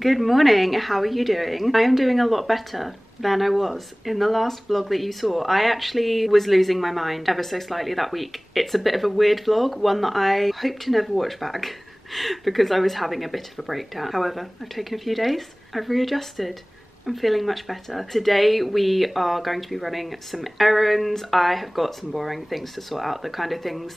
Good morning, how are you doing? I am doing a lot better than I was in the last vlog that you saw. I actually was losing my mind ever so slightly that week. It's a bit of a weird vlog, one that I hope to never watch back because I was having a bit of a breakdown. However, I've taken a few days, I've readjusted I'm feeling much better. Today we are going to be running some errands. I have got some boring things to sort out, the kind of things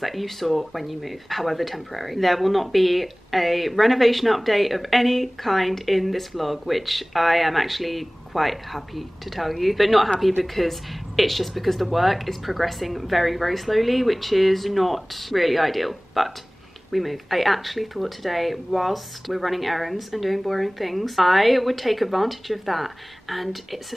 that you saw when you move, however temporary. There will not be a renovation update of any kind in this vlog, which I am actually quite happy to tell you, but not happy because it's just because the work is progressing very, very slowly, which is not really ideal, but we move. I actually thought today, whilst we're running errands and doing boring things, I would take advantage of that. And it's a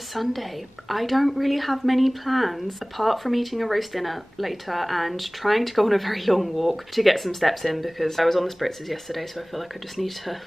Sunday. I don't really have many plans apart from eating a roast dinner later and trying to go on a very long walk to get some steps in because I was on the spritzers yesterday, so I feel like I just need to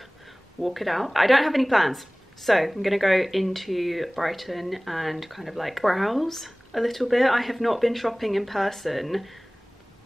walk it out. I don't have any plans. So I'm gonna go into Brighton and kind of like browse a little bit. I have not been shopping in person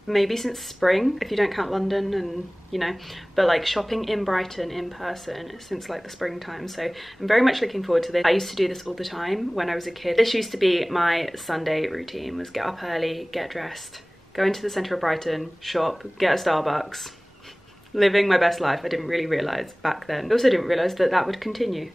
maybe since spring if you don't count London and you know but like shopping in Brighton in person since like the springtime. So I'm very much looking forward to this. I used to do this all the time when I was a kid. This used to be my Sunday routine was get up early get dressed go into the centre of Brighton shop get a Starbucks. Living my best life. I didn't really realize back then. I also didn't realize that that would continue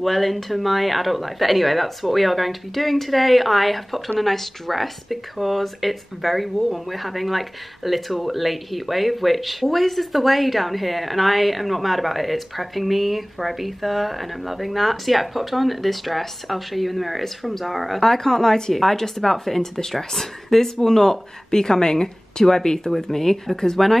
well into my adult life. But anyway, that's what we are going to be doing today. I have popped on a nice dress because it's very warm. We're having like a little late heat wave, which always is the way down here. And I am not mad about it. It's prepping me for Ibiza and I'm loving that. So yeah, I've popped on this dress. I'll show you in the mirror. It's from Zara. I can't lie to you. I just about fit into this dress. this will not be coming to Ibiza with me because when I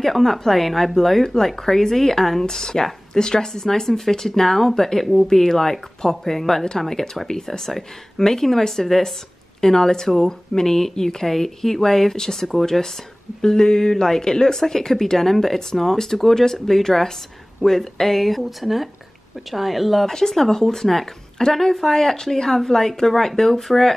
get on that plane I bloat like crazy and yeah this dress is nice and fitted now but it will be like popping by the time I get to Ibiza. So I'm making the most of this in our little mini UK heatwave. it's just a gorgeous blue like it looks like it could be denim but it's not. Just a gorgeous blue dress with a halter neck which I love. I just love a halter neck I don't know if I actually have like the right build for it.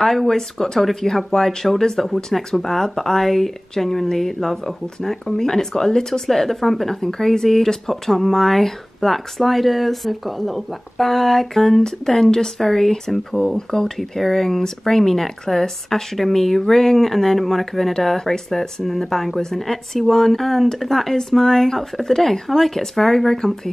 I always got told if you have wide shoulders that halter necks were bad, but I genuinely love a halter neck on me. And it's got a little slit at the front, but nothing crazy. Just popped on my black sliders. I've got a little black bag and then just very simple gold hoop earrings, Rami necklace, Astrid and Miyu ring and then Monica Vinader bracelets and then the bang was an Etsy one and that is my outfit of the day. I like it, it's very very comfy.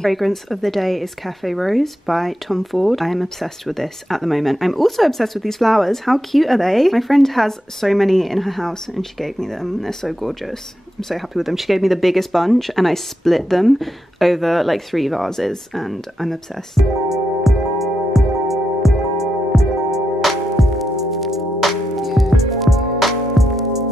Fragrance of the day is Cafe Rose by Tom Ford. I am obsessed with this at the moment. I'm also obsessed with these flowers. How cute are they? My friend has so many in her house and she gave me them. They're so gorgeous. I'm so happy with them. She gave me the biggest bunch and I split them over like three vases and I'm obsessed.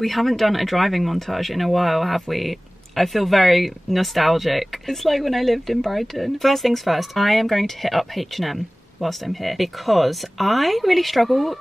We haven't done a driving montage in a while, have we? I feel very nostalgic. It's like when I lived in Brighton. First things first, I am going to hit up H&M whilst I'm here because I really struggle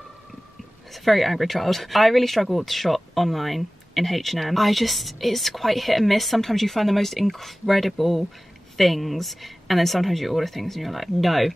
it's a very angry child. I really struggle to shop online in H&M. I just, it's quite hit and miss. Sometimes you find the most incredible things and then sometimes you order things and you're like, no,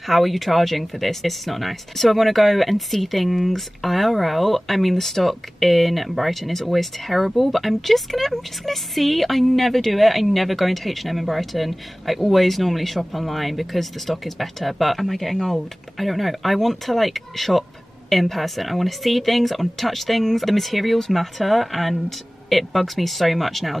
how are you charging for this? This is not nice. So I want to go and see things IRL. I mean, the stock in Brighton is always terrible, but I'm just gonna, I'm just gonna see. I never do it. I never go into H&M in Brighton. I always normally shop online because the stock is better, but am I getting old? I don't know. I want to like shop in person. I want to see things, I want to touch things. The materials matter and it bugs me so much now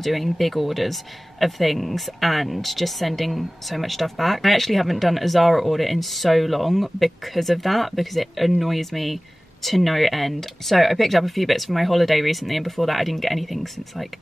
doing big orders of things and just sending so much stuff back. I actually haven't done a Zara order in so long because of that, because it annoys me to no end. So I picked up a few bits for my holiday recently and before that I didn't get anything since like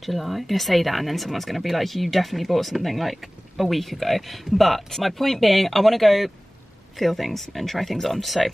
July. I'm gonna say that and then someone's gonna be like, you definitely bought something like a week ago. But my point being, I wanna go feel things and try things on. So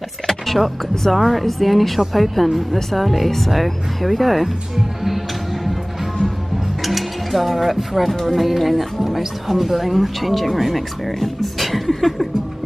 Let's go. Shock, Zara is the only shop open this early, so here we go. Zara forever remaining the most humbling changing room experience.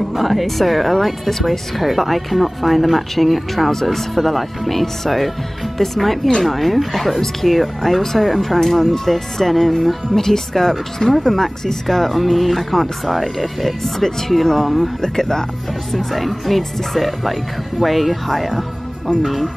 So I liked this waistcoat, but I cannot find the matching trousers for the life of me. So this might be a no. I thought it was cute. I also am trying on this denim midi skirt, which is more of a maxi skirt on me. I can't decide if it's a bit too long. Look at that, that's insane. It needs to sit like way higher on me,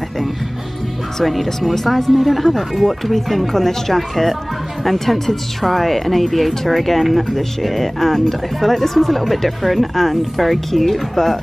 I think. So I need a smaller size and they don't have it. What do we think on this jacket? I'm tempted to try an aviator again this year and I feel like this one's a little bit different and very cute but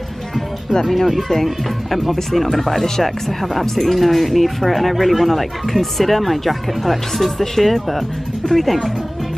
let me know what you think. I'm obviously not going to buy this yet because I have absolutely no need for it and I really want to like consider my jacket purchases this year but what do we think?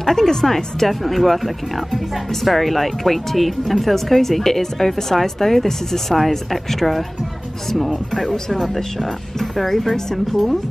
I think it's nice, definitely worth looking at. It's very like weighty and feels cozy. It is oversized though, this is a size extra small. I also love this shirt. It's very, very simple,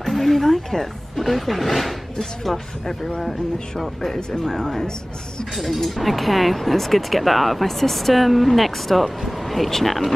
I really like it. What do you think? There's fluff everywhere in this shop. It is in my eyes. It's killing me. Okay, it was good to get that out of my system. Next stop, H&M.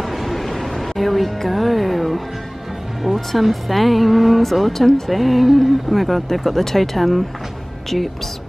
Here we go. Autumn things, autumn thing. Oh my god, they've got the Toteme dupes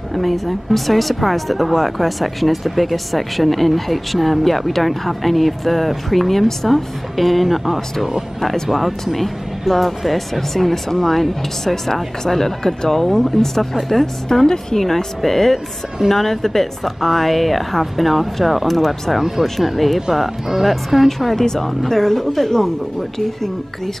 amazing. I'm so surprised that the workwear section is the biggest section in H&M, yet we don't have any of the premium stuff in our store. That is wild to me. Love this, I've seen this online, just so sad because I look like a doll and stuff like this. Found a few nice bits, none of the bits that I have been after on the website unfortunately, but let's go and try these on. They're a little bit long, but what do you think these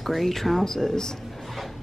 grey trousers?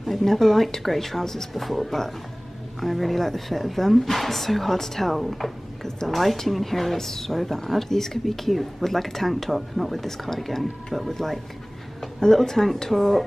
I've never liked grey trousers before, but I really like the fit of them. It's so hard to tell because the lighting in here is so bad. These could be cute with like a tank top, not with this cardigan, but with like a little tank top,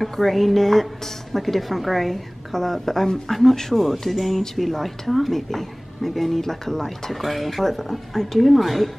a grey knit, like a different grey colour, but I'm, I'm not sure. Do they need to be lighter? Maybe. Maybe I need like a lighter grey. However, I do like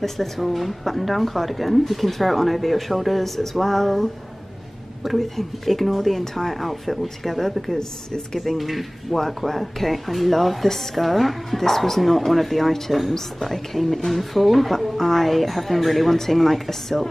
this little button down cardigan. You can throw it on over your shoulders as well. What do we think? Ignore the entire outfit altogether because it's giving workwear. Okay, I love this skirt. This was not one of the items that I came in for, but I have been really wanting like a silk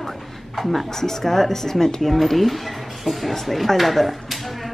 maxi skirt. This is meant to be a midi, obviously. I love it.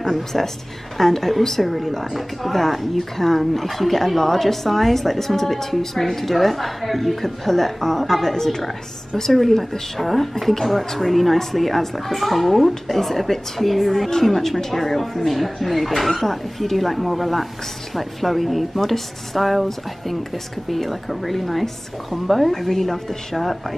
I'm obsessed. And I also really like that you can, if you get a larger size, like this one's a bit too small to do it, you could pull it up, have it as a dress. I also really like this shirt. I think it works really nicely as like a cord. Is it a bit too, too much material for me? Maybe. But if you do like more relaxed, like flowy, modest styles, I think this could be like a really nice combo. I really love this shirt, but I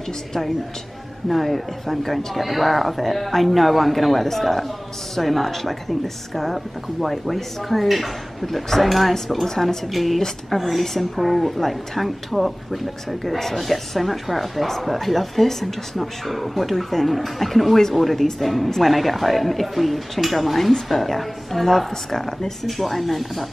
just don't know if I'm going to get the wear out of it. I know I'm going to wear the skirt so much. Like I think this skirt with like a white waistcoat would look so nice, but alternatively just a really simple like tank top would look so good. So I get so much wear out of this, but I love this. I'm just not sure. What do we think? I can always order these things when I get home if we change our minds, but yeah, I love the skirt. This is what I meant about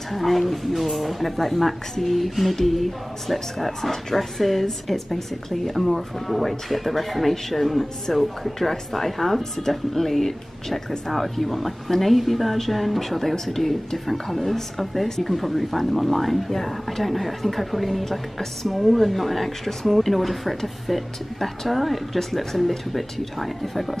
turning your kind of like maxi midi slip skirts into dresses. It's basically a more affordable way to get the Reformation silk dress that I have. So definitely check this out if you want like the navy version. I'm sure they also do different colours of this. You can probably find them online. Yeah, I don't know. I think I probably need like a small and not an extra small in order for it to fit better. It just looks a little bit too tight. If I got a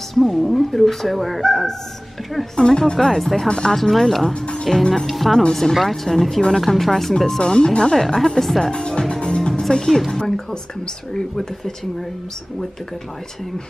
small, could also wear it as a dress. Oh my god guys, they have Adanola in flannels in Brighton. If you want to come try some bits on, I have it. I have this set. So cute. When Cos comes through with the fitting rooms, with the good lighting.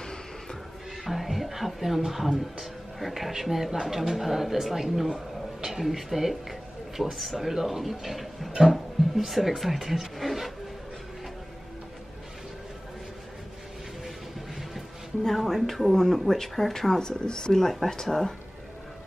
I have been on the hunt for a cashmere black jumper that's like not too thick for so long. I'm so excited. Now I'm torn which pair of trousers we like better.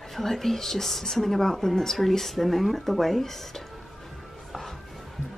I feel like these just something about them that's really slimming at the waist.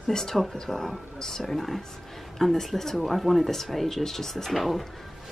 This top as well, so nice. And this little, I've wanted this for ages, just this little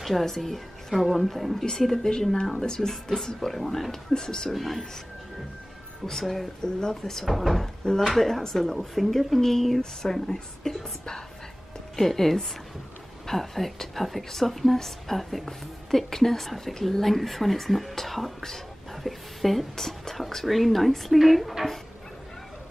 jersey throw on thing. Do you see the vision now? This was, this is what I wanted. This is so nice. Also, love this one. Love it, it has the little finger thingies. So nice. It's perfect. It is perfect. Perfect softness, perfect thickness, perfect length when it's not tucked, perfect fit. Tucks really nicely.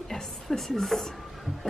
Yes, this is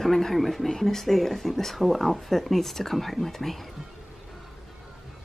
coming home with me. Honestly, I think this whole outfit needs to come home with me.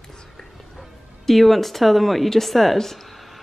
So good. Do you want to tell them what you just said?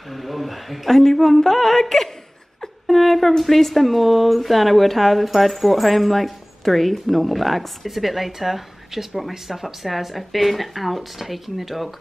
Only one bag. Only one bag? and I probably spent more than I would have if I'd brought home like three normal bags. It's a bit later. I've just brought my stuff upstairs. I've been out taking the dog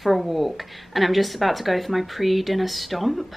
for a walk and I'm just about to go for my pre-dinner stomp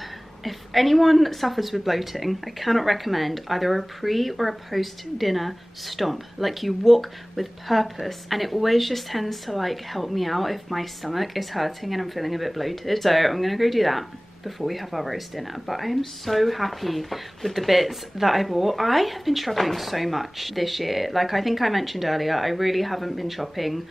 if anyone suffers with bloating, I cannot recommend either a pre or a post dinner stomp. Like you walk with purpose and it always just tends to like help me out if my stomach is hurting and I'm feeling a bit bloated. So I'm gonna go do that before we have our roast dinner but I am so happy with the bits that I bought I have been shopping so much this year like I think I mentioned earlier I really haven't been shopping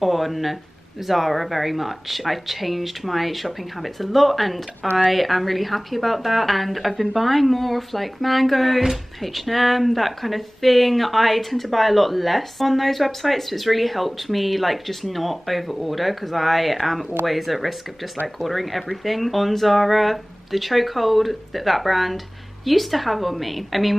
on Zara very much. I changed my shopping habits a lot and I am really happy about that. And I've been buying more of like Mango, H&M, that kind of thing. I tend to buy a lot less on those websites. So it's really helped me like just not over order because I am always at risk of just like ordering everything on Zara. The chokehold that that brand used to have on me. I mean,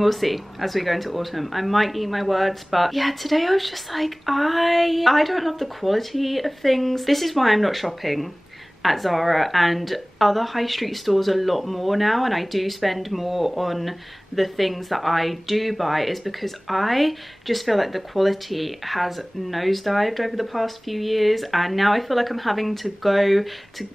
we'll see as we go into autumn. I might eat my words, but yeah, today I was just like, I, I don't love the quality of things. This is why I'm not shopping at Zara and other high street stores a lot more now and I do spend more on the things that I do buy is because I just feel like the quality has nosedived over the past few years and now I feel like I'm having to go to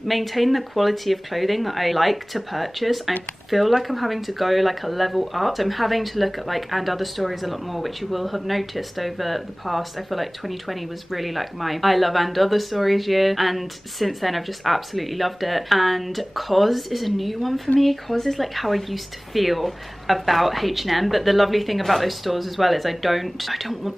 maintain the quality of clothing that I like to purchase. I feel like I'm having to go like a level up. So I'm having to look at like and other stories a lot more which you will have noticed over the past. I feel like 2020 was really like my I love and other stories year and since then I've just absolutely loved it and COS is a new one for me. COS is like how I used to feel about H&M but the lovely thing about those stores as well is I don't I don't want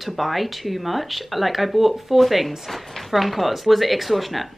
to buy too much like I bought four things from COS was it extortionate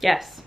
yes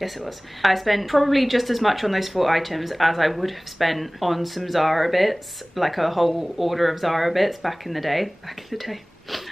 yes it was. I spent probably just as much on those four items as I would have spent on some Zara bits like a whole order of Zara bits back in the day. Back in the day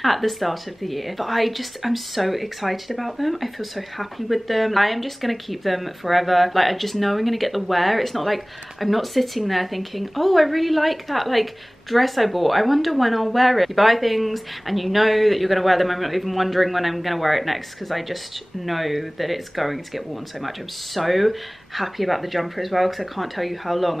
at the start of the year but I just I'm so excited about them. I feel so happy with them. I am just gonna keep them forever. Like I just know I'm gonna get the wear. It's not like I'm not sitting there thinking oh I really like that like dress I bought. I wonder when I'll wear it. You buy things and you know that you're gonna wear them. I'm not even wondering when I'm gonna wear it next because I just know that it's going to get worn so much. I'm so happy about the jumper as well because I can't tell you how long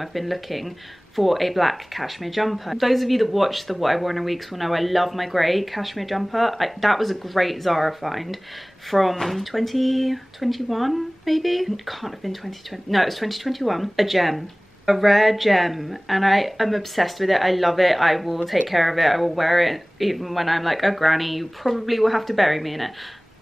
I've been looking for a black cashmere jumper. Those of you that watched the What I Wore in a Weeks will know I love my grey cashmere jumper. I, that was a great Zara find from 2021 maybe? It can't have been 2020. No, it was 2021. A gem a rare gem and I am obsessed with it. I love it. I will take care of it. I will wear it even when I'm like a granny. You probably will have to bury me in it.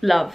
Love,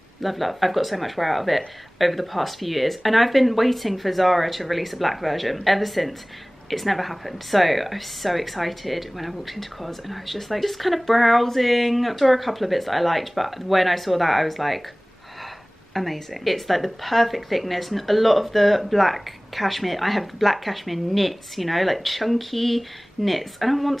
love, love. I've got so much wear out of it over the past few years and I've been waiting for Zara to release a black version ever since it's never happened. So i was so excited when i walked into cos and i was just like just kind of browsing. Saw a couple of bits that i liked but when i saw that i was like amazing. It's like the perfect thickness. And a lot of the black cashmere i have black cashmere knits you know like chunky knits. I don't want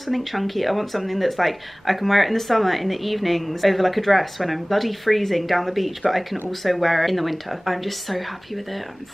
something chunky. I want something that's like i can wear it in the summer in the evenings over like a dress when i'm bloody freezing down the beach but i can also wear it in the winter. I'm just so happy with it. I'm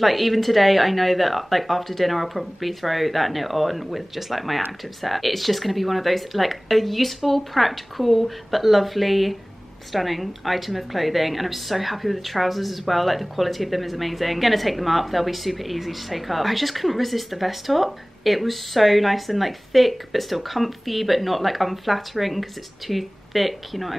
like even today I know that like after dinner I'll probably throw that knit on with just like my active set. It's just gonna be one of those like a useful, practical, but lovely stunning item of clothing. And I'm so happy with the trousers as well. Like the quality of them is amazing. I'm gonna take them up. They'll be super easy to take up. I just couldn't resist the vest top. It was so nice and like thick but still comfy but not like unflattering because it's too thick you know what I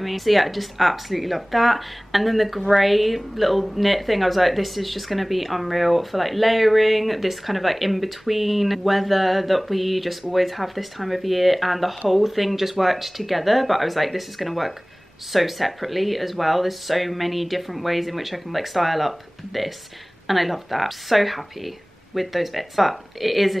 mean? So yeah I just absolutely loved that. And then the grey little knit thing I was like this is just gonna be unreal for like layering this kind of like in between weather that we just always have this time of year. And the whole thing just worked together but I was like this is gonna work so separately as well. There's so many different ways in which I can like style up this. And I love that. So happy with those bits. But it is a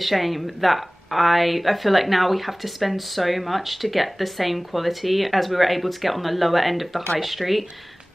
shame that I, I feel like now we have to spend so much to get the same quality as we were able to get on the lower end of the high street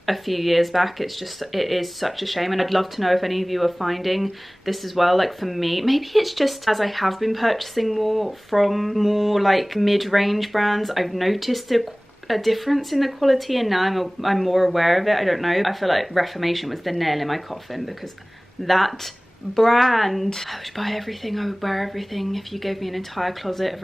a few years back. It's just it is such a shame. And I'd love to know if any of you are finding this as well. Like for me maybe it's just as I have been purchasing more from more like mid-range brands I've noticed a a difference in the quality and now I'm, a, I'm more aware of it. I don't know. I feel like Reformation was the nail in my coffin because that brand. I would buy everything, I would wear everything. If you gave me an entire closet of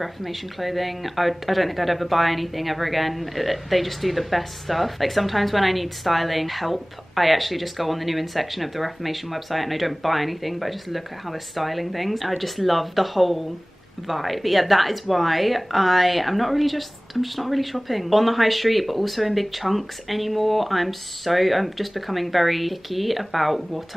Reformation clothing, I, I don't think I'd ever buy anything ever again. It, they just do the best stuff. Like sometimes when I need styling help, I actually just go on the new in section of the Reformation website and I don't buy anything, but I just look at how they're styling things. I just love the whole vibe. But yeah that is why i am not really just i'm just not really shopping on the high street but also in big chunks anymore. I'm so i'm just becoming very picky about what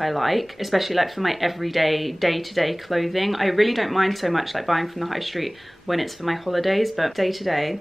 i like especially like for my everyday day-to-day -day clothing. I really don't mind so much like buying from the high street when it's for my holidays but day to day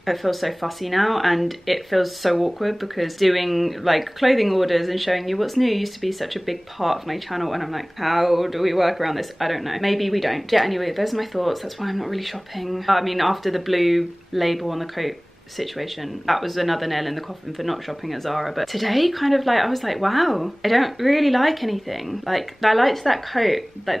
I feel so fussy now and it feels so awkward because doing like clothing orders and showing you what's new used to be such a big part of my channel and I'm like, how do we work around this? I don't know. Maybe we don't. Yeah, anyway, those are my thoughts. That's why I'm not really shopping. I mean, after the blue label on the coat situation. That was another nail in the coffin for not shopping at Zara. But today kind of like, I was like, wow, I don't really like anything. Like I liked that coat, like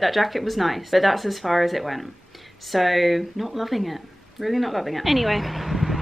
that jacket was nice, but that's as far as it went. So not loving it, really not loving it. Anyway,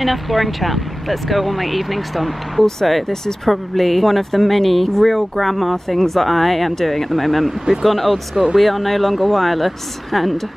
enough boring chat. Let's go on my evening stomp. Also, this is probably one of the many real grandma things that I am doing at the moment. We've gone old school. We are no longer wireless and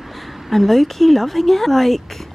I'm low-key loving it. Like,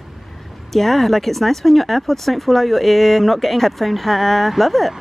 yeah, like it's nice when your AirPods don't fall out your ear. I'm not getting headphone hair. Love it.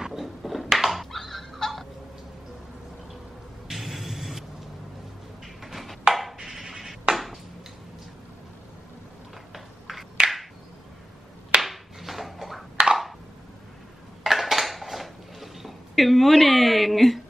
Good morning.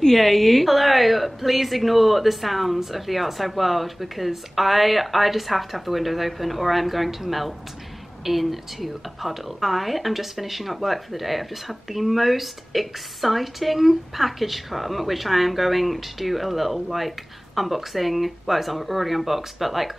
yeah, you? Hello, please ignore the sounds of the outside world because I, I just have to have the windows open or I'm going to melt into a puddle. I am just finishing up work for the day. I've just had the most exciting package come, which I am going to do a little like unboxing, well it's already unboxed, but like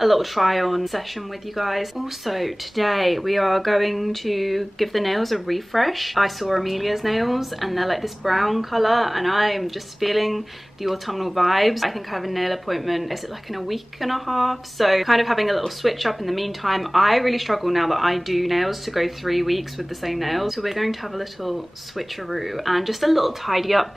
a little try on session with you guys. Also today we are going to give the nails a refresh. I saw Amelia's nails and they're like this brown colour and I'm just feeling the autumnal vibes. I think I have a nail appointment, is it like in a week and a half? So kind of having a little switch up in the meantime. I really struggle now that I do nails to go three weeks with the same nails. So we're going to have a little switcheroo and just a little tidy up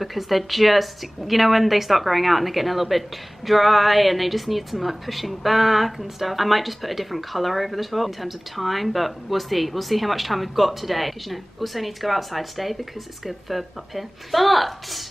because they're just, you know when they start growing out and they're getting a little bit dry and they just need some like pushing back and stuff. I might just put a different colour over the top in terms of time, but we'll see. We'll see how much time we've got today. Because, you know, also need to go outside today because it's good for up here. But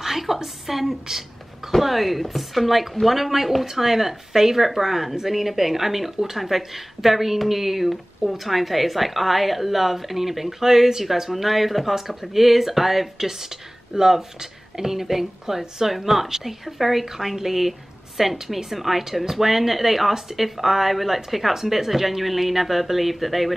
I got sent clothes from like one of my all-time favorite brands Anine Bing I mean all-time favorite very new all-time faves like I love Anine Bing clothes you guys will know for the past couple of years I've just loved Anine Bing clothes so much they have very kindly sent me some items. When they asked if I would like to pick out some bits, I genuinely never believed that they would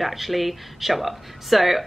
actually show up. So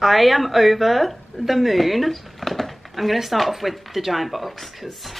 I am over the moon. I'm gonna start off with the giant box because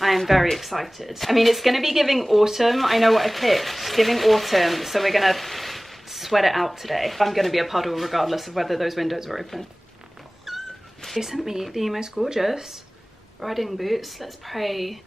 I am very excited. I mean, it's gonna be giving autumn. I know what I picked, giving autumn. So we're gonna sweat it out today. I'm gonna be a puddle regardless of whether those windows are open. They sent me the most gorgeous riding boots. Let's pray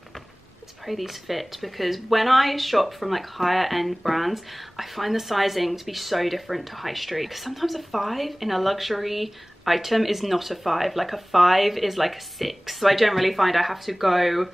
pray these fit because when I shop from like higher end brands, I find the sizing to be so different to high street. Because sometimes a five in a luxury item is not a five, like a five is like a six. So I generally find I have to go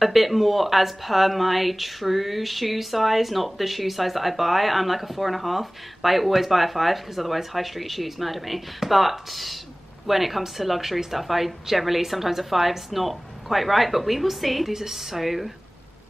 a bit more as per my true shoe size, not the shoe size that I buy. I'm like a four and a half, but I always buy a five because otherwise high street shoes murder me. But when it comes to luxury stuff, I generally, sometimes a five's not quite right, but we will see. These are so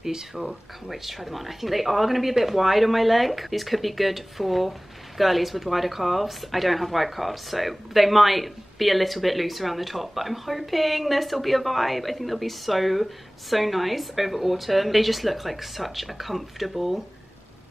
beautiful. Can't wait to try them on. I think they are going to be a bit wide on my leg. These could be good for girlies with wider calves. I don't have wide calves so they might be a little bit loose around the top but i'm hoping there'll still be a vibe. I think they'll be so so nice over autumn. They just look like such a comfortable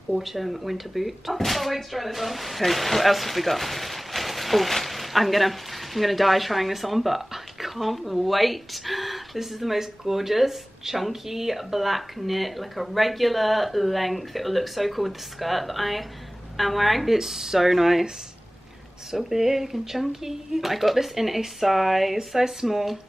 autumn winter boot. Oh, can't wait to try this on okay what else have we got? Oh i'm gonna i'm gonna die trying this on but I can't wait. This is the most gorgeous, chunky black knit, like a regular length. It will look so cool with the skirt that I am wearing. It's so nice. So big and chunky. I got this in a size, size small.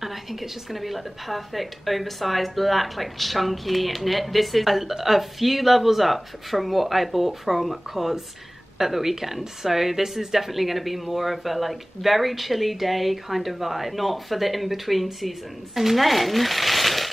And I think it's just gonna be like the perfect oversized black, like chunky knit. This is a, a few levels up from what I bought from COS at the weekend. So this is definitely going to be more of a like very chilly day kind of vibe not for the in-between seasons. And then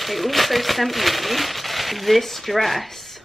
they also sent me this dress.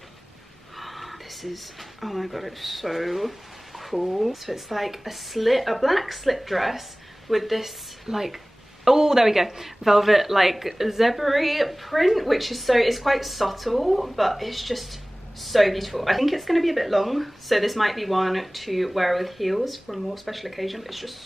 This is oh my god it's so cool. So it's like a slit a black slip dress with this like oh there we go. Velvet like zebra print which is so it's quite subtle but it's just so beautiful i think it's going to be a bit long so this might be one to wear with heels for a more special occasion but it's just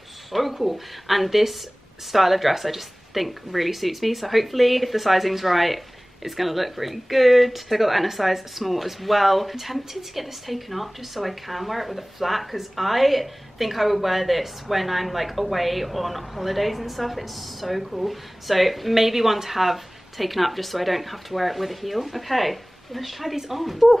so cool and this style of dress i just think really suits me so hopefully if the sizing's right it's gonna look really good. I got that in a size small as well. I'm tempted to get this taken up just so I can wear it with a flat because I think I would wear this when I'm like away on holidays and stuff. It's so cool. So maybe one to have taken up just so I don't have to wear it with a heel. Okay, let's try these on. Ooh,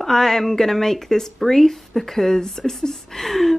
I am gonna make this brief because this is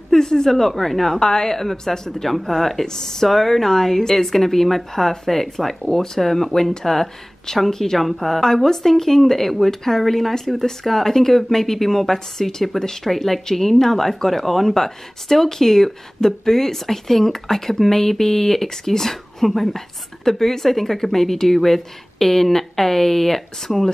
this is a lot right now. I am obsessed with the jumper. It's so nice. It's gonna be my perfect like autumn, winter chunky jumper. I was thinking that it would pair really nicely with the skirt. I think it would maybe be more better suited with a straight leg jean now that I've got it on, but still cute. The boots, I think I could maybe, excuse all my mess. The boots I think I could maybe do with in a smaller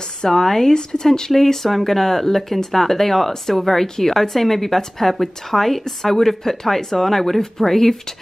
size potentially so I'm gonna look into that but they are still very cute I would say maybe better paired with tights I would have put tights on I would have braved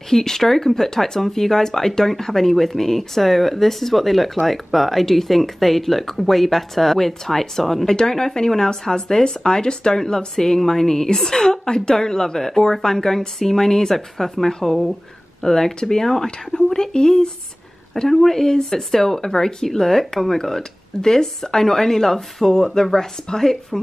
heat stroke and put tights on for you guys but I don't have any with me. So this is what they look like but I do think they'd look way better with tights on. I don't know if anyone else has this. I just don't love seeing my knees. I don't love it. Or if I'm going to see my knees I prefer for my whole leg to be out. I don't know what it is. I don't know what it is. But still a very cute look. Oh my god. This I not only love for the respite from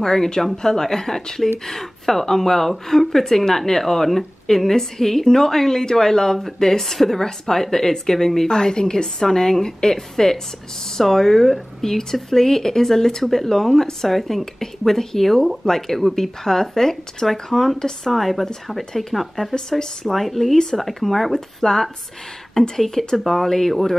wearing a jumper, like I actually felt unwell putting that knit on in this heat. Not only do I love this for the respite that it's giving me, I think it's stunning. It fits so beautifully. It is a little bit long, so I think with a heel, like it would be perfect. So I can't decide whether to have it taken up ever so slightly so that I can wear it with flats and take it to Bali or do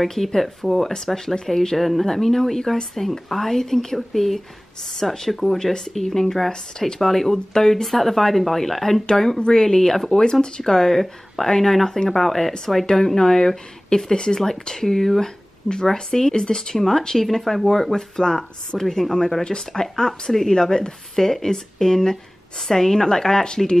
I keep it for a special occasion? Let me know what you guys think. I think it would be such a gorgeous evening dress to take to Bali although is that the vibe in Bali like I don't really I've always wanted to go but I know nothing about it so I don't know if this is like too dressy. Is this too much? Even if I wore it with flats what do we think? Oh my god I just I absolutely love it. The fit is insane. Like I actually do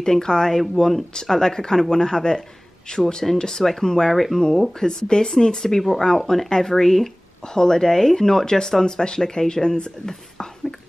think I want like I kind of want to have it shortened just so I can wear it more because this needs to be brought out on every holiday not just on special occasions. The, oh my god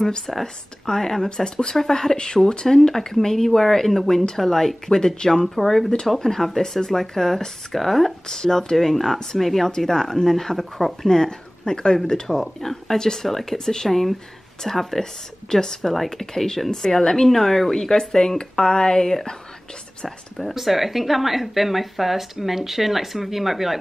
I'm obsessed. I am obsessed. Also, if I had it shortened, I could maybe wear it in the winter, like with a jumper over the top and have this as like a, a skirt. Love doing that. So maybe I'll do that and then have a crop knit like over the top. Yeah, I just feel like it's a shame to have this just for like occasions. So yeah, let me know what you guys think. I, I'm just obsessed with it. So I think that might have been my first mention. Like some of you might be like,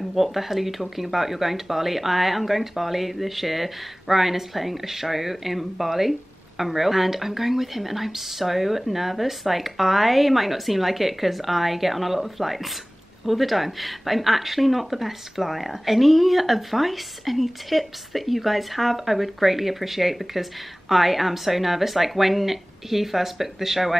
what the hell are you talking about? You're going to Bali. I am going to Bali this year. Ryan is playing a show in Bali. Unreal and I'm going with him and I'm so nervous like I might not seem like it because I get on a lot of flights all the time but I'm actually not the best flyer. Any advice any tips that you guys have I would greatly appreciate because I am so nervous. Like when he first booked the show I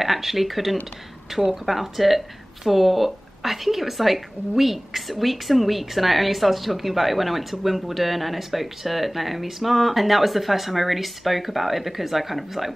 actually couldn't talk about it for I think it was like weeks, weeks and weeks. And I only started talking about it when I went to Wimbledon and I spoke to Naomi Smart. And that was the first time I really spoke about it because I kind of was like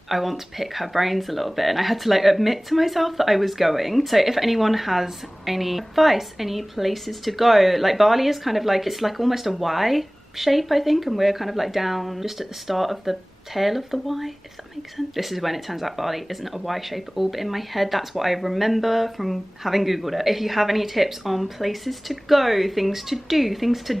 I want to pick her brains a little bit and I had to like admit to myself that I was going. So if anyone has any advice, any places to go, like Bali is kind of like, it's like almost a Y shape I think and we're kind of like down just at the start of the tail of the Y, if that makes sense. This is when it turns out Bali isn't a Y shape at all, but in my head, that's what I remember from having Googled it. If you have any tips on places to go, things to do, things to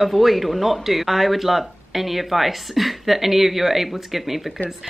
avoid or not do, I would love any advice that any of you are able to give me because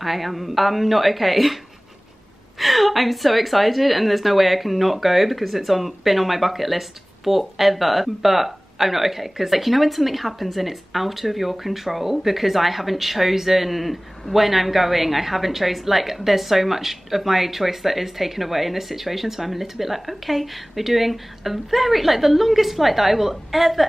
I am I'm not okay. I'm so excited and there's no way I can not go because it's on been on my bucket list forever. But I'm not okay because like you know when something happens and it's out of your control because I haven't chosen when I'm going I haven't chosen like there's so much of my choice that is taken away in this situation so I'm a little bit like okay we're doing a very like the longest flight that I will ever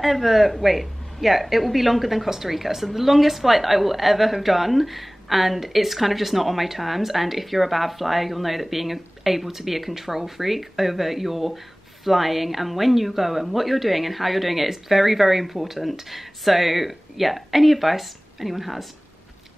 ever wait yeah it will be longer than Costa Rica so the longest flight that I will ever have done and it's kind of just not on my terms and if you're a bad flyer you'll know that being able to be a control freak over your flying and when you go and what you're doing and how you're doing it is very, very important. So yeah, any advice anyone has,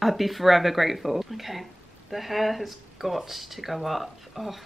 I'd be forever grateful. Okay, the hair has got to go up. Oh.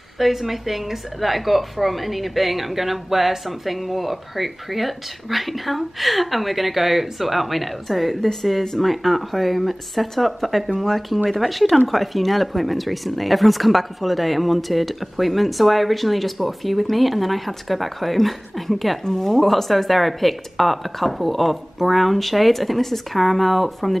Those are my things that I got from Anine Bing. I'm gonna wear something more appropriate right now and we're gonna go sort out my nails. So this is my at-home setup that I've been working with. I've actually done quite a few nail appointments recently. Everyone's come back off holiday and wanted appointments. So I originally just bought a few with me and then I had to go back home and get more. Whilst I was there, I picked up a couple of brown shades. I think this is caramel from the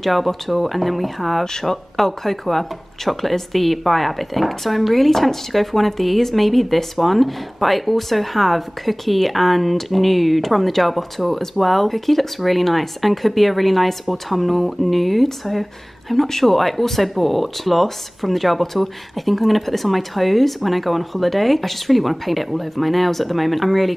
gel bottle and then we have shot oh cocoa chocolate is the biab I think. So I'm really tempted to go for one of these, maybe this one, but I also have cookie and nude from the gel bottle as well. Cookie looks really nice and could be a really nice autumnal nude. So I'm not sure. I also bought gloss from the gel bottle. I think I'm gonna put this on my toes when I go on holiday. I just really wanna paint it all over my nails at the moment. I'm really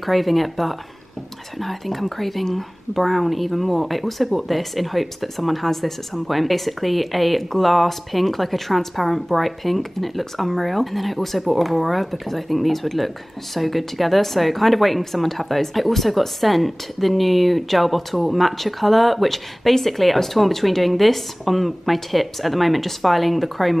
craving it, but I don't know, I think I'm craving brown even more. I also bought this in hopes that someone has this at some point. Basically a glass pink, like a transparent bright pink, and it looks unreal. And then I also bought Aurora because I think these would look so good together. So kind of waiting for someone to have those. I also got sent the new gel bottle matcha color, which basically I was torn between doing this on my tips at the moment, just filing the chrome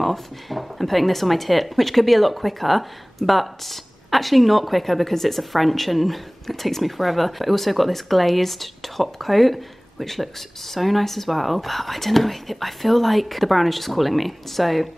off and putting this on my tip, which could be a lot quicker, but Actually not quicker because it's a French and it takes me forever. I also got this glazed top coat which looks so nice as well. But I don't know, I feel like the brown is just calling me. So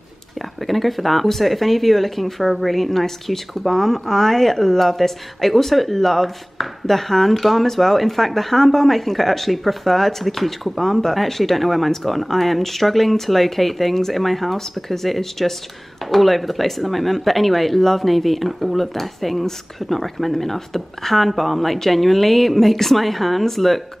yeah, we're gonna go for that. Also, if any of you are looking for a really nice cuticle balm, I love this. I also love the hand balm as well. In fact, the hand balm I think I actually prefer to the cuticle balm, but I actually don't know where mine's gone. I am struggling to locate things in my house because it is just all over the place at the moment. But anyway, love Navy and all of their things. Could not recommend them enough. The hand balm, like genuinely makes my hands look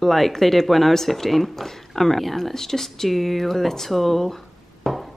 like they did when I was 15. I'm ready. Yeah, let's just do a little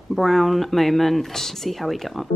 brown moment. See how we go on.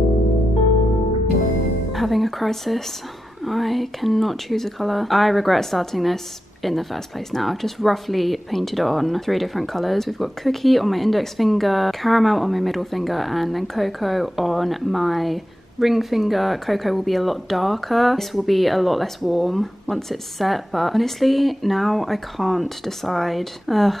Having a crisis. I cannot choose a colour. I regret starting this in the first place now. I've just roughly painted on three different colours. We've got cookie on my index finger, caramel on my middle finger, and then cocoa on my ring finger cocoa will be a lot darker. This will be a lot less warm once it's set but honestly now i can't decide. Ugh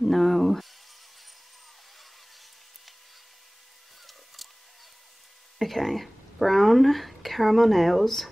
no. Okay brown caramel nails.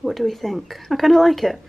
What do we think? I kind of like it.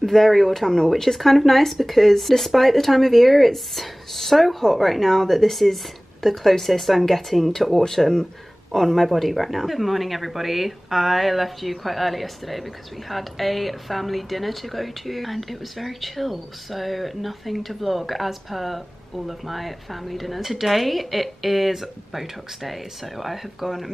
Very autumnal which is kind of nice because despite the time of year it's so hot right now that this is the closest i'm getting to autumn on my body right now. Good morning everybody. I left you quite early yesterday because we had a family dinner to go to and it was very chill so nothing to vlog as per all of my family dinners. Today it is Botox day so I have gone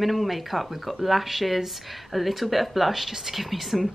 minimal makeup, we've got lashes, a little bit of blush just to give me some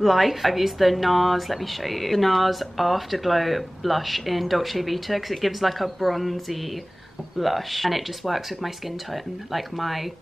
life. I've used the NARS, let me show you, the NARS Afterglow blush in Dolce Vita because it gives like a bronzy blush and it just works with my skin tone like my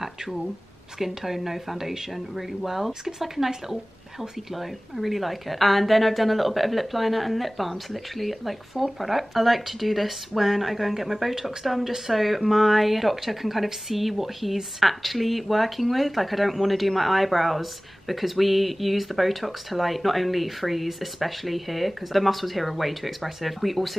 actual skin tone, no foundation, really well. Just gives like a nice little healthy glow. I really like it. And then I've done a little bit of lip liner and lip balm, so literally like four products. I like to do this when I go and get my Botox done, just so my doctor can kind of see what he's actually working with. Like I don't want to do my eyebrows because we use the Botox to like not only freeze, especially here, because the muscles here are way too expressive. We also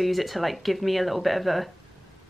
use it to like give me a little bit of a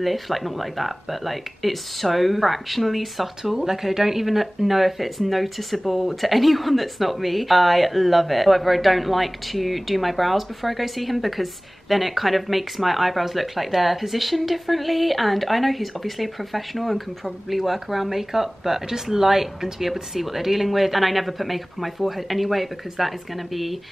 lift like not like that but like it's so fractionally subtle. Like I don't even know if it's noticeable to anyone that's not me. I love it. However I don't like to do my brows before I go see him because then it kind of makes my eyebrows look like they're positioned differently. And I know he's obviously a professional and can probably work around makeup but I just like them to be able to see what they're dealing with. And I never put makeup on my forehead anyway because that is going to be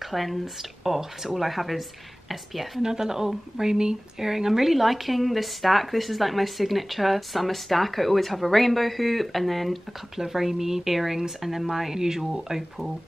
cleansed off. So all I have is SPF. Another little Raimi earring. I'm really liking this stack. This is like my signature summer stack. I always have a rainbow hoop and then a couple of Raimi earrings and then my usual opal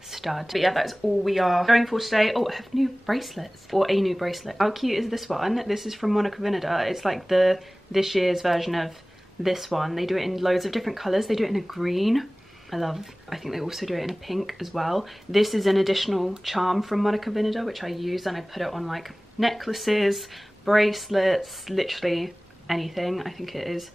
stud. But yeah, that's all we are going for today. Oh, I have new bracelets or a new bracelet. How cute is this one? This is from Monica Vinader. It's like the this year's version of this one. They do it in loads of different colors. They do it in a green I love. I think they also do it in a pink as well. This is an additional charm from Monica Vinader, which I use and I put it on like necklaces, bracelets, literally anything. I think it is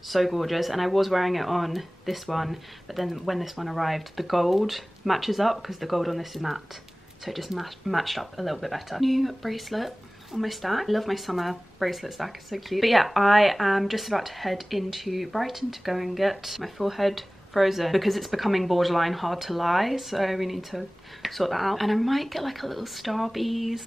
so gorgeous and I was wearing it on this one but then when this one arrived the gold matches up because the gold on this is matte so it just match matched up a little bit better. New bracelet on my stack. I love my summer bracelet stack, it's so cute. But yeah, I am just about to head into Brighton to go and get my forehead frozen. Because it's becoming borderline hard to lie so we need to sort that out. And I might get like a little starbies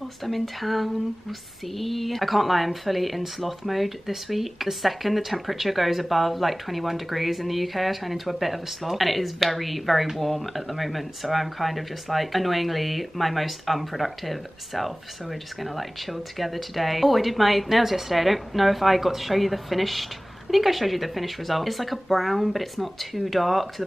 whilst I'm in town. We'll see. I can't lie I'm fully in sloth mode this week. The second the temperature goes above like 21 degrees in the UK I turn into a bit of a sloth. And it is very very warm at the moment so I'm kind of just like annoyingly my most unproductive self. So we're just gonna like chill together today. Oh I did my nails yesterday. I don't know if I got to show you the finished I think I showed you the finished result. It's like a brown, but it's not too dark to the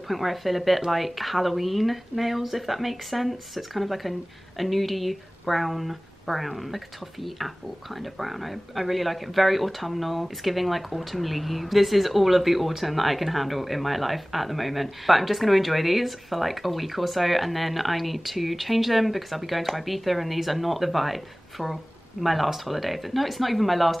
point where I feel a bit like Halloween nails, if that makes sense. So it's kind of like a, a nudie brown brown. Like a toffee apple kind of brown. I, I really like it. Very autumnal. It's giving like autumn leaves. This is all of the autumn that I can handle in my life at the moment. But I'm just going to enjoy these for like a week or so and then I need to change them because I'll be going to Ibiza and these are not the vibe for my last holiday. But no, it's not even my last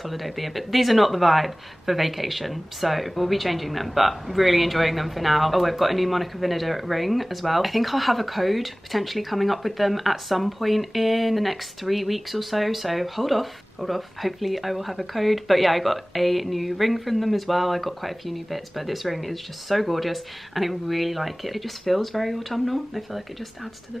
holiday of the year, but these are not the vibe for vacation. So we'll be changing them, but really enjoying them for now. Oh, I've got a new Monica Vinader ring as well. I think I'll have a code potentially coming up with them at some point in the next three weeks or so. So hold off hold off hopefully i will have a code but yeah i got a new ring from them as well i got quite a few new bits but this ring is just so gorgeous and i really like it it just feels very autumnal i feel like it just adds to the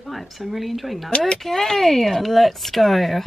vibe so i'm really enjoying that okay let's go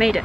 made it.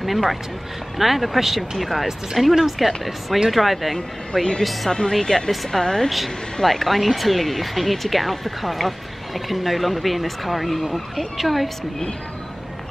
I'm in Brighton. And I have a question for you guys. Does anyone else get this when you're driving where you just suddenly get this urge? Like, I need to leave. I need to get out the car. I can no longer be in this car anymore. It drives me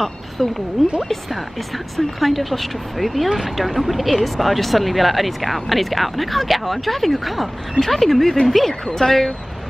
up the wall. What is that? Is that some kind of claustrophobia? I don't know what it is, but I'll just suddenly be like, I need to get out. I need to get out. And I can't get out. I'm driving a car. I'm driving a moving vehicle. So,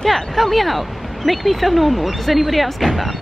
yeah, help me out. Make me feel normal. Does anybody else get that?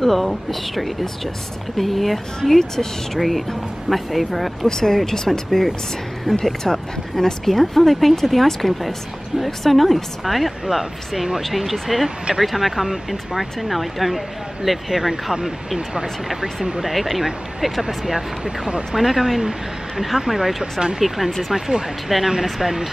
Lol this street is just the cutest street. My favorite. Also just went to boots and picked up an spf oh they painted the ice cream place. It looks so nice. I love seeing what changes here. Every time i come into brighton now i don't live here and come into brighton every single day. But anyway picked up spf because when i go in and have my botox done he cleanses my forehead. Then i'm going to spend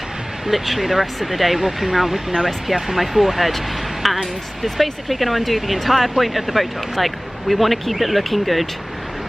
literally the rest of the day walking around with no spf on my forehead and it's basically going to undo the entire point of the Botox. Like, we want to keep it looking good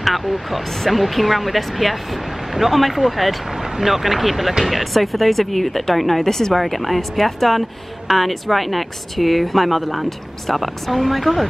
at all costs. And walking around with SPF, not on my forehead, not going to keep it looking good. So for those of you that don't know, this is where I get my SPF done, and it's right next to my motherland, Starbucks. Oh my god.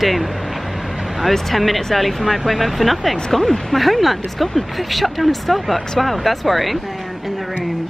Doom. I was 10 minutes early for my appointment for nothing. It's gone. My homeland is gone. They've shut down a Starbucks. Wow, that's worrying. I am in the room.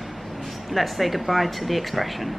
Let's say goodbye to the expression.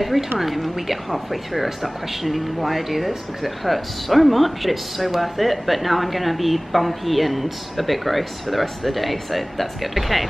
Every time we get halfway through, I start questioning why I do this because it hurts so much, but it's so worth it. But now I'm gonna be bumpy and a bit gross for the rest of the day, so that's good. Okay,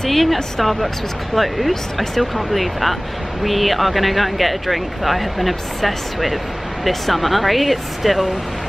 seeing as Starbucks was closed, I still can't believe that. We are gonna go and get a drink that I have been obsessed with this summer. Pray it's still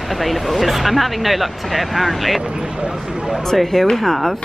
available because I'm having no luck today apparently. So here we have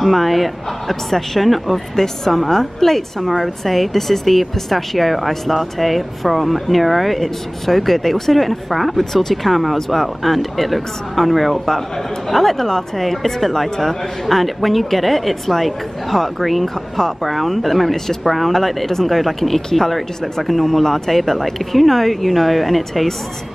my obsession of this summer, late summer I would say. This is the pistachio ice latte from Nero. It's so good. They also do it in a frap with salted caramel as well and it looks unreal but I like the latte. It's a bit lighter and when you get it it's like part green, part brown. At the moment it's just brown. I like that it doesn't go like an icky color. It just looks like a normal latte but like if you know, you know and it tastes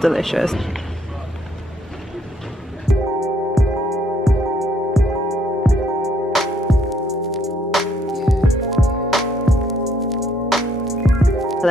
delicious.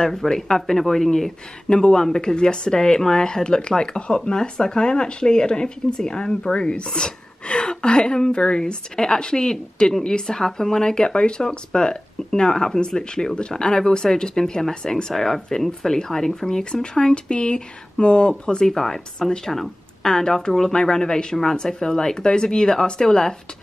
Everybody, I've been avoiding you. Number one, because yesterday my head looked like a hot mess. Like I am actually, I don't know if you can see, I am bruised. I am bruised. It actually didn't used to happen when I get Botox, but now it happens literally all the time. And I've also just been PMSing, so I've been fully hiding from you because I'm trying to be more posy vibes on this channel. And after all of my renovation rants, I feel like those of you that are still left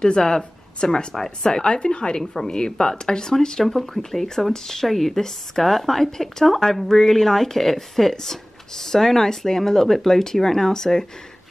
deserve some respite. So I've been hiding from you, but I just wanted to jump on quickly because I wanted to show you this skirt that I picked up. I really like it. It fits so nicely. I'm a little bit bloaty right now, so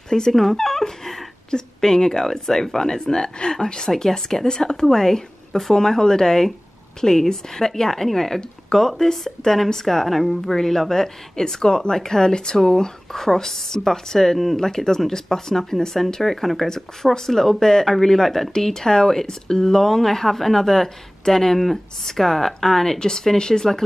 please ignore. just being a girl is so fun, isn't it? I'm just like, yes, get this out of the way before my holiday, please. But yeah, anyway, I got this denim skirt and I really love it. It's got like a little cross button, like it doesn't just button up in the center, it kind of goes across a little bit. I really like that detail. It's long. I have another denim skirt and it just finishes like a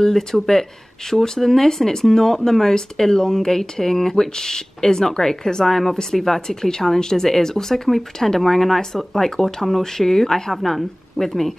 little bit shorter than this and it's not the most elongating which is not great because I am obviously vertically challenged as it is also can we pretend I'm wearing a nice like autumnal shoe I have none with me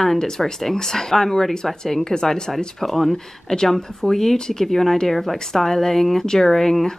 and it's roasting. So I'm already sweating because I decided to put on a jumper for you to give you an idea of like styling during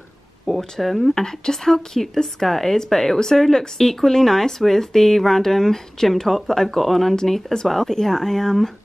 autumn and just how cute the skirt is. But it also looks equally nice with the random gym top that I've got on underneath as well. But yeah I am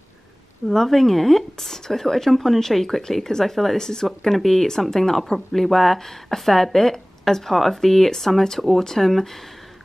loving it. So I thought I'd jump on and show you quickly because I feel like this is going to be something that I'll probably wear a fair bit as part of the summer to autumn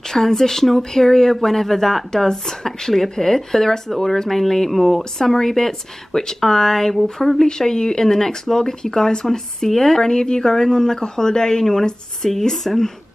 transitional period whenever that does actually appear but the rest of the order is mainly more summery bits which I will probably show you in the next vlog if you guys want to see it for any of you going on like a holiday and you want to see some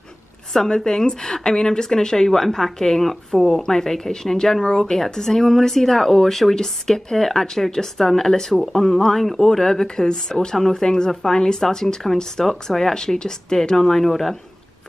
summer things. I mean, I'm just going to show you what I'm packing for my vacation in general. Yeah, does anyone want to see that or shall we just skip it? Actually, I've just done a little online order because autumnal things are finally starting to come into stock. So I actually just did an online order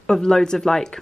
of loads of like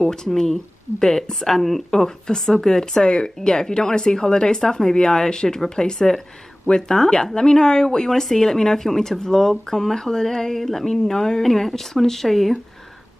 autumny bits and oh, feels so good. So yeah, if you don't want to see holiday stuff, maybe I should replace it with that. Yeah, let me know what you want to see. Let me know if you want me to vlog on my holiday. Let me know. Anyway, I just wanted to show you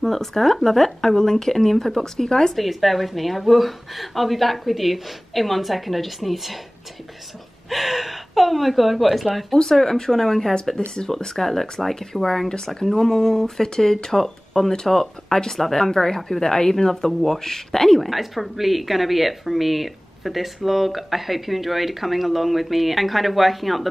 my little skirt love it i will link it in the info box for you guys please bear with me i will i'll be back with you in one second i just need to take this off oh my god what is life? Also i'm sure no one cares but this is what the skirt looks like. If you're wearing just like a normal fitted top on the top i just love it. I'm very happy with it. I even love the wash. But anyway. That's probably gonna be it from me for this vlog. I hope you enjoyed coming along with me and kind of working out the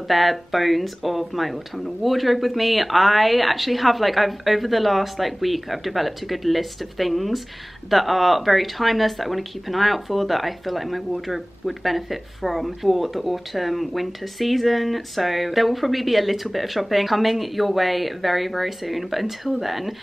bare bones of my autumnal wardrobe with me. I actually have like, I've over the last like week, I've developed a good list of things that are very timeless that I want to keep an eye out for that I feel like my wardrobe would benefit from for the autumn winter season. So there will probably be a little bit of shopping coming your way very, very soon. But until then,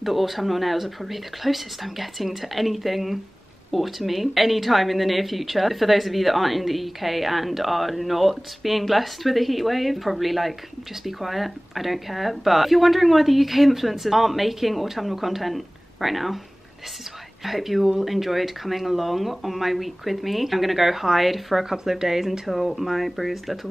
the autumnal nails are probably the closest I'm getting to anything autumny anytime in the near future. For those of you that aren't in the UK and are not being blessed with a heat wave, probably like just be quiet, I don't care. But if you're wondering why the UK influencers aren't making autumnal content right now, this is why. I hope you all enjoyed coming along on my week with me. I'm gonna go hide for a couple of days until my bruised little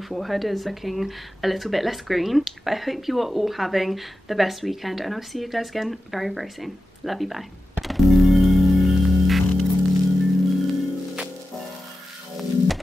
forehead is looking a little bit less green. But I hope you are all having the best weekend and I'll see you guys again very, very soon. Love you, bye.